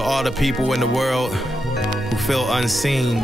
all the people in the world who feel unseen,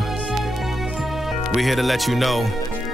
we're here to let you know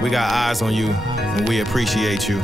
we got eyes on you and we appreciate you.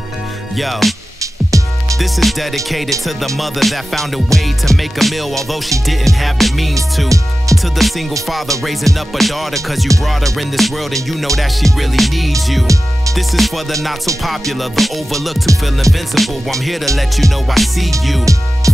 Yo. This is dedicated to the mother that found a way to make a meal although she didn't have the means to. To the single father raising up a daughter cause you brought her in this world and you know that she really needs you. This is for the not so popular, the overlooked who feel invincible. I'm here to let you know I see you.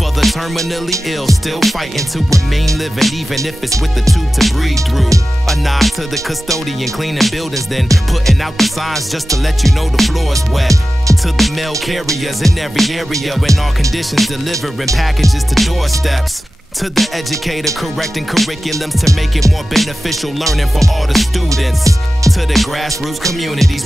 For the terminally ill, still fighting to remain living, even if it's with the tube to breathe through. A nod to the custodian cleaning buildings, then putting out the signs just to let you know the floor's wet. To the mail carriers in every area, in all conditions, delivering packages to doorsteps. To the educator correcting curriculums to make it more beneficial learning for all the students. To the grassroots communities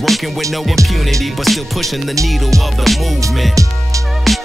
working with no impunity, but still pushing the needle of the movement.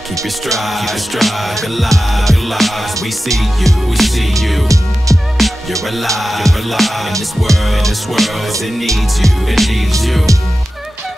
Keep your stride, keep your stride, alive, alive. We see you, we see you. You're alive, you're alive in this world, in this world, it needs you, it needs you.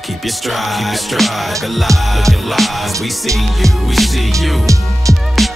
Keep your stride, keep your stride, alive, alive. We see you, we see you.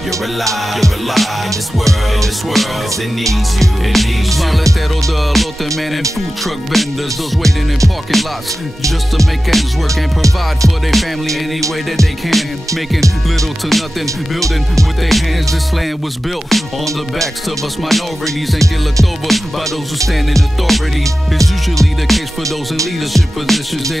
You're alive, you're alive in this world, in this world, cause it needs you, it needs you. Paletero, the elote man, and food truck vendors, those waiting in parking lots just to make ends work and provide for their family any way that they can. Making little to nothing, building with their hands. This land was built on the backs of us minorities and get looked over by those who stand in authority. It's usually the case for those in leadership positions. They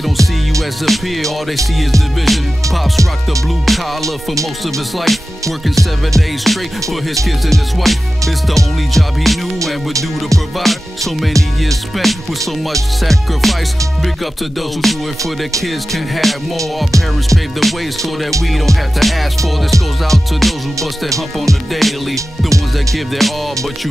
don't see you as a peer, all they see is division. Pops rock the blue collar for most of his life, working days straight for his kids and his wife. It's the only job he knew and would do to provide. So many years spent with so much sacrifice. Big up to those who do it for their kids can have more. Our parents paved the way so that we don't have to ask for. This goes out to those who bust their hump on the daily. The ones that give their all, but you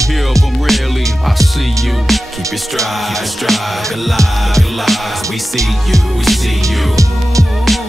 hear of them rarely. I see you. Keep your stride, keep your stride, alive, alive. We see you, we see you.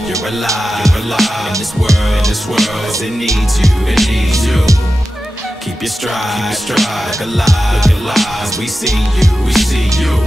You're alive, alive in this world, in this world, cause it needs you, it needs you. Keep your stride, keep your stride, alive, alive. We see you, we see you.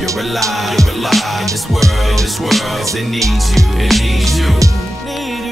You're alive, you're alive in this world, in this world, cause it needs you, it needs you.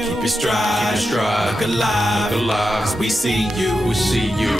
Keep your stride, keep your stride, look alive, look alive, cause we see you, we see you.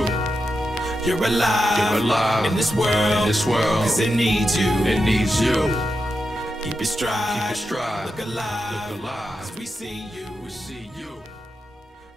You're alive, you're alive in this world, in this world, cause it needs you, it needs you. Keep it stride, keep it stride, look alive, look alive, cause we see you, we see you.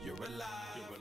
You're alive. You're alive.